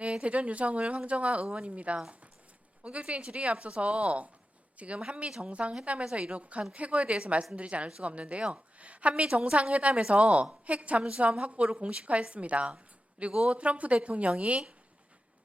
네, 대전 유성을 황정아 의원입니다. 본격적인 질의에 앞서서 지금 한미 정상회담에서 이룩한 쾌거에 대해서 말씀드리지 않을 수가 없는데요. 한미 정상회담에서 핵 잠수함 확보를 공식화했습니다. 그리고 트럼프 대통령이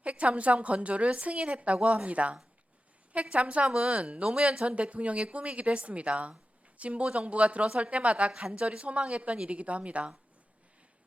핵 잠수함 건조를 승인했다고 합니다. 핵 잠수함은 노무현 전 대통령의 꿈이기도 했습니다. 진보 정부가 들어설 때마다 간절히 소망했던 일이기도 합니다.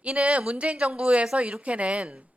이는 문재인 정부에서 이룩해낸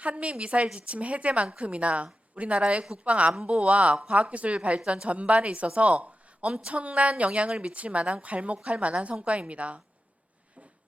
한미 미사일 지침 해제만큼이나 우리나라의 국방 안보와 과학기술 발전 전반에 있어서 엄청난 영향을 미칠 만한 괄목할 만한 성과입니다.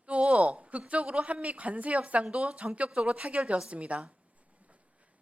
또 극적으로 한미 관세 협상도 전격적으로 타결되었습니다.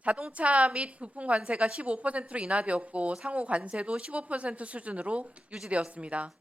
자동차 및 부품 관세가 15%로 인하되었고 상호 관세도 15% 수준으로 유지되었습니다.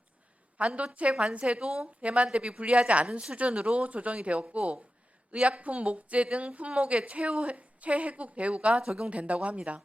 반도체 관세도 대만 대비 불리하지 않은 수준으로 조정이 되었고 의약품, 목재 등 품목의 최후, 최혜국 대우가 적용된다고 합니다.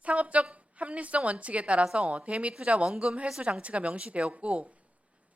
상업적 합리성 원칙에 따라서 대미 투자 원금 회수 장치가 명시되었고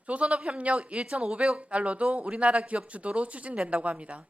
조선업 협력 1,500억 달러도 우리나라 기업 주도로 추진된다고 합니다.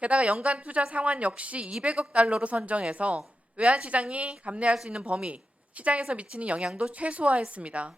게다가 연간 투자 상환 역시 200억 달러로 선정해서 외환 시장이 감내할 수 있는 범위, 시장에서 미치는 영향도 최소화했습니다.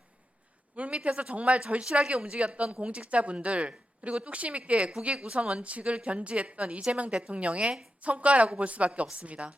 물밑에서 정말 절실하게 움직였던 공직자분들 그리고 뚝심 있게 국익 우선 원칙을 견지했던 이재명 대통령의 성과라고 볼 수밖에 없습니다.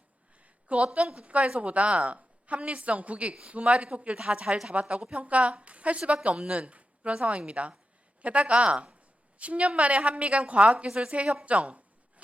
그 어떤 국가에서보다 합리성, 국익 두 마리 토끼를 다 잘 잡았다고 평가할 수밖에 없는 그런 상황입니다. 게다가 10년 만에 한미 간 과학기술 새 협정,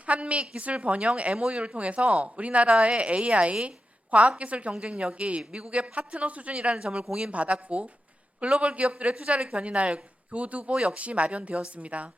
한미 기술 번영 MOU를 통해서 우리나라의 AI 과학기술 경쟁력이 미국의 파트너 수준이라는 점을 공인받았고 글로벌 기업들의 투자를 견인할 교두보 역시 마련되었습니다.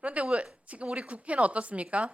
그런데 우- 지금 우리 국회는 어떻습니까?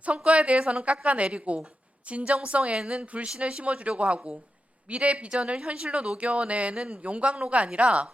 성과에 대해서는 깎아내리고 진정성에는 불신을 심어주려고 하고 미래 비전을 현실로 녹여내는 용광로가 아니라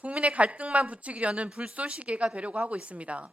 국민의 갈등만 부추기려는 불쏘시개가 되려고 하고 있습니다.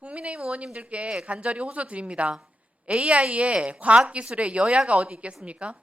국민의힘 의원님들께 간절히 호소드립니다. AI의 과학기술에 여야가 어디 있겠습니까?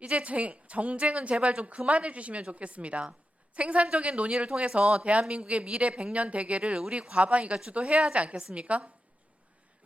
이제 쟁- 정쟁은 제발 좀 그만해 주시면 좋겠습니다. 생산적인 논의를 통해서 대한민국의 미래 100년 대계를 우리 과방위가 주도해야 하지 않겠습니까?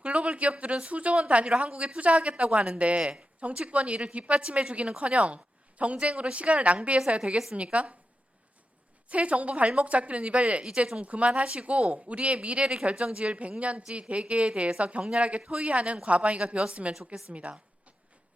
글로벌 기업들은 수조 원 단위로 한국에 투자하겠다고 하는데 정치권이 이를 뒷받침해 주기는커녕 정쟁으로 시간을 낭비해서야 되겠습니까? 새 정부 발목 잡기는 이발 이제 좀 그만하시고 우리의 미래를 결정지을 100년지 대계에 대해서 격렬하게 토의하는 과방위가 되었으면 좋겠습니다.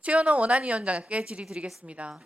최현호 원안위원장께 질의드리겠습니다.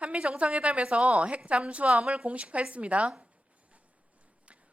한미 정상회담에서 핵 잠수함을 공식화했습니다.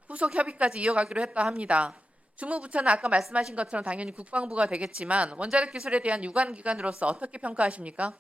후속 협의까지 이어가기로 했다 합니다. 주무부처는 아까 말씀하신 것처럼 당연히 국방부가 되겠지만 원자력 기술에 대한 유관 기관으로서 어떻게 평가하십니까?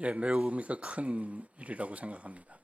예, 매우 의미가 큰 일이라고 생각합니다.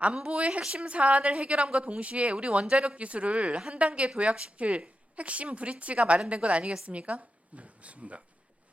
안보의 핵심 사안을 해결함과 동시에 우리 원자력 기술을 한 단계 도약시킬 핵심 브릿지가 마련된 것 아니겠습니까? 네, 그렇습니다.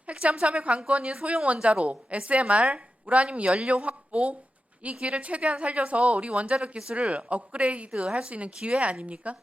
핵잠수함의 관건인 소형 원자로, SMR, 우라늄 연료 확보 이 기회를 최대한 살려서 우리 원자력 기술을 업그레이드 할 수 있는 기회 아닙니까?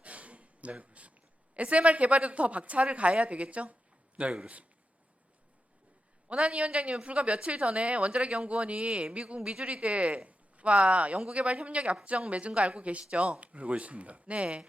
네, 그렇습니다. SMR 개발에도 더 박차를 가해야 되겠죠? 네, 그렇습니다. 원한희 위원장님 불과 며칠 전에 원자력 연구원이 미국 미주리대와 연구개발 협력 약정 맺은 거 알고 계시죠? 알고 있습니다. 네.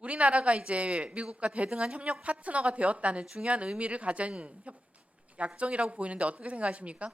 우리나라가 이제 미국과 대등한 협력 파트너가 되었다는 중요한 의미를 가진 협- 약정이라고 보이는데 어떻게 생각하십니까?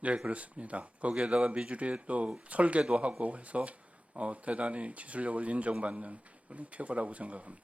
네, 그렇습니다. 거기에다가 미주리에 또 설계도 하고 해서 어, 대단히 기술력을 인정받는 그런 쾌거라고 생각합니다.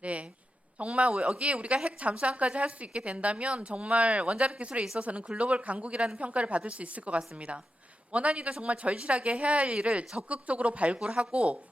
네. 정말 여기에 우리가 핵 잠수함까지 할 수 있게 된다면 정말 원자력 기술에 있어서는 글로벌 강국이라는 평가를 받을 수 있을 것 같습니다. 원안이도 정말 절실하게 해야 할 일을 적극적으로 발굴하고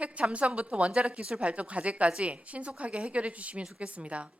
핵 잠수함부터 원자력 기술 발전 과제까지 신속하게 해결해 주시면 좋겠습니다.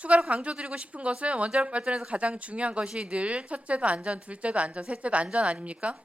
추가로 강조드리고 싶은 것은 원자력 발전에서 가장 중요한 것이 늘 첫째도 안전, 둘째도 안전, 셋째도 안전 아닙니까?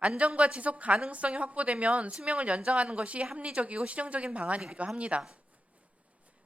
안전과 지속 가능성이 확보되면 수명을 연장하는 것이 합리적이고 실용적인 방안이기도 합니다.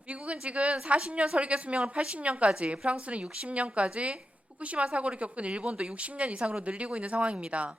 미국은 지금 40년 설계 수명을 80년까지, 프랑스는 60년까지, 후쿠시마 사고를 겪은 일본도 60년 이상으로 늘리고 있는 상황입니다.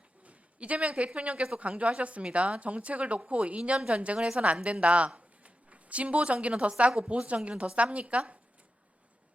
이재명 대통령께서 강조하셨습니다. 정책을 놓고 이념 전쟁을 해서는 안 된다. 진보 전기는 더 싸고 보수 전기는 더 쌉니까?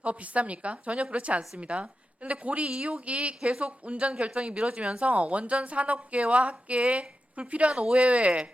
더 비쌉니까? 전혀 그렇지 않습니다. 그런데 고리 2호기 계속 운전 결정이 미뤄지면서 원전 산업계와 학계에 불필요한 오해를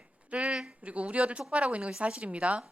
그리고 우려를 촉발하고 있는 것이 사실입니다.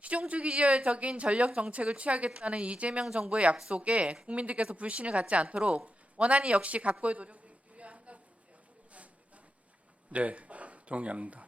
실용주기적인 전력 정책을 취하겠다는 이재명 정부의 약속에 국민들께서 불신을 갖지 않도록 원안이 역시 각고의 노력을 기울여야 한다고 보세요. 네, 동의합니다.